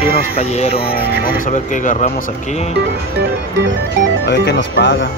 aquí nos cayeron. Vamos a ver qué agarramos aquí. A ver qué nos paga.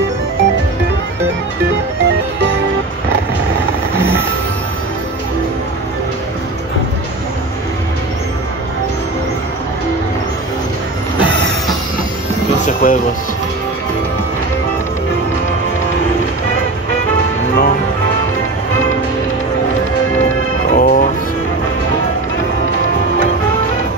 15 juegos.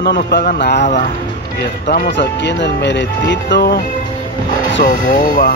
No nos pagan nada. Y estamos aquí en el meretito Soboba.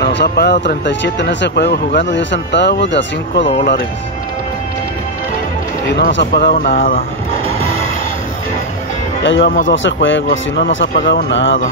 Nos ha pagado 37 en ese juego jugando 10 centavos de a 5 dólares. Y no nos ha pagado nada. Ya llevamos 12 juegos y no nos ha pagado nada.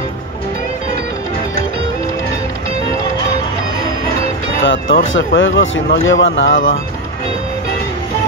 14 juegos y no lleva nada.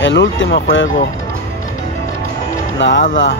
El último juego. Nada.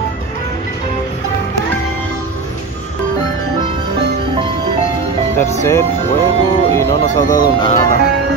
Tercer juego y no nos ha dado nada.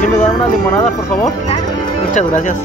¿Sí me da una limonada, por favor? Muchas gracias.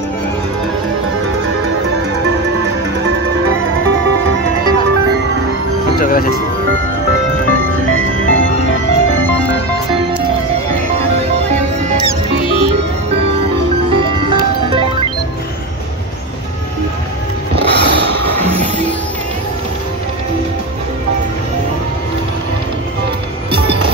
Muchas gracias.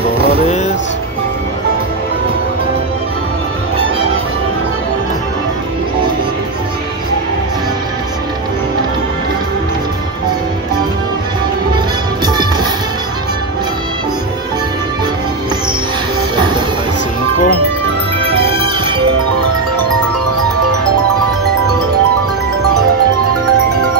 Dólares.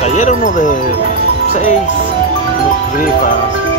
Cayeron uno de seis.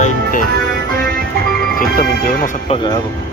Ciento veinte. Ciento veintidós nos ha pagado.